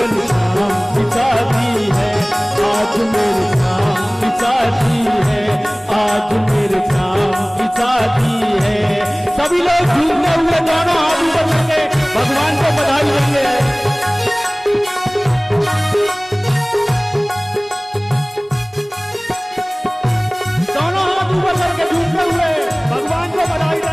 Even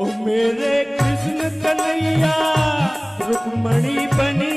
ओ मेरे कृष्ण कन्हैया रुक्मणी बनी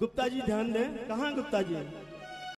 गुप्ता जी ध्यान दें। कहाँ गुप्ता जी?